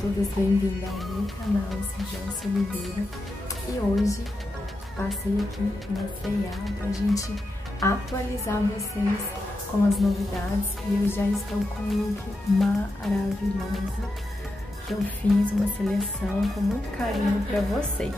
todas bem-vindas ao meu canal, eu sou Joyce Oliveira e hoje passei aqui na C&A pra gente atualizar vocês com as novidades e eu já estou com um look maravilhoso que eu fiz uma seleção com muito carinho pra vocês.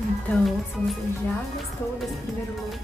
Então, se você já gostou desse primeiro look,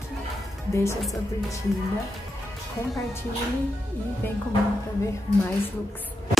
deixa a sua curtida, compartilhe e vem comigo para ver mais looks.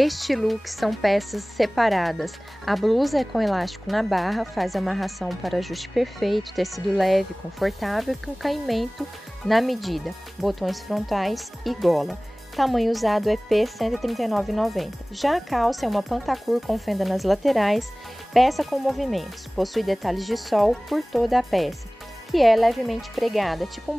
Este look são peças separadas. A blusa é com elástico na barra, faz amarração para ajuste perfeito, tecido leve, confortável com caimento na medida, botões frontais e gola. Tamanho usado é P 139,90. Já a calça é uma pantacur com fenda nas laterais, peça com movimentos, possui detalhes de sol por toda a peça, que é levemente pregada, tipo um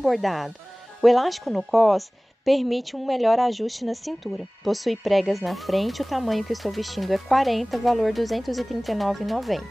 bordado. O elástico no cos permite um melhor ajuste na cintura. Possui pregas na frente, o tamanho que estou vestindo é 40, valor R$ 239,90.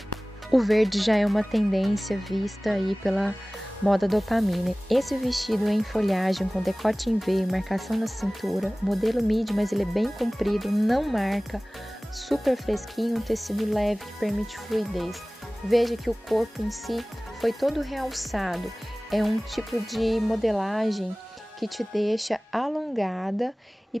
O verde já é uma tendência vista aí pela moda dopamina. Esse vestido é em folhagem com decote em V, marcação na cintura, modelo midi, mas ele é bem comprido, não marca, super fresquinho, um tecido leve que permite fluidez. Veja que o corpo em si foi todo realçado. É um tipo de modelagem que te deixa alongada e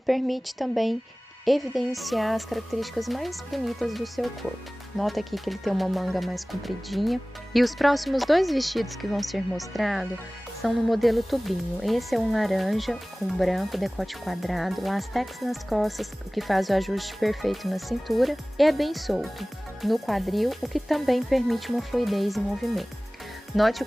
permite também evidenciar as características mais bonitas do seu corpo. Nota aqui que ele tem uma manga mais compridinha. E os próximos dois vestidos que vão ser mostrados são no modelo tubinho. Esse é um laranja com branco, decote quadrado, lastex nas costas, o que faz o ajuste perfeito na cintura, e é bem solto no quadril, o que também permite uma fluidez em movimento. Note o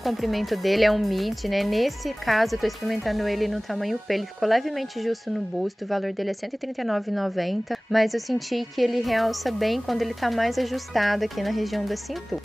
comprimento dele, é um mid, né? Nesse caso, eu tô experimentando ele no tamanho P. Ele ficou levemente justo no busto, o valor dele é R$ 139,90. Mas eu senti que ele realça bem quando ele tá mais ajustado aqui na região da cintura.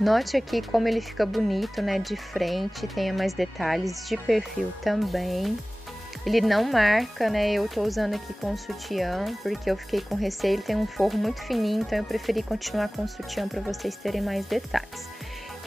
Note aqui como ele fica bonito, né? De frente, tenha mais detalhes, de perfil também. Ele não marca, né? Eu tô usando aqui com sutiã, porque eu fiquei com receio. Ele tem um forro muito fininho, então eu preferi continuar com sutiã para vocês terem mais detalhes.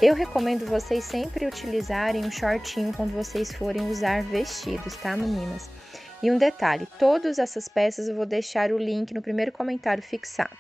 Eu recomendo vocês sempre utilizarem um shortinho quando vocês forem usar vestidos, tá, meninas? E um detalhe, todas essas peças eu vou deixar o link no primeiro comentário fixado.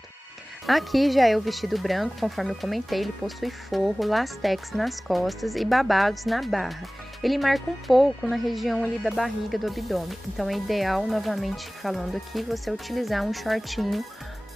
Aqui já é o vestido branco, conforme eu comentei, ele possui forro, lastex nas costas e babados na barra. Ele marca um pouco na região ali da barriga, do abdômen, então é ideal, novamente falando aqui, você utilizar um shortinho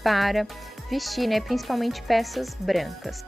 para vestir, né, principalmente peças brancas.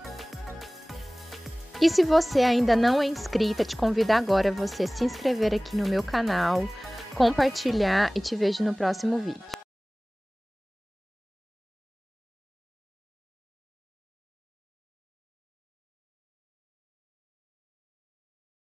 E se você ainda não é inscrita, te convido agora a você se inscrever aqui no meu canal, compartilhar e te vejo no próximo vídeo.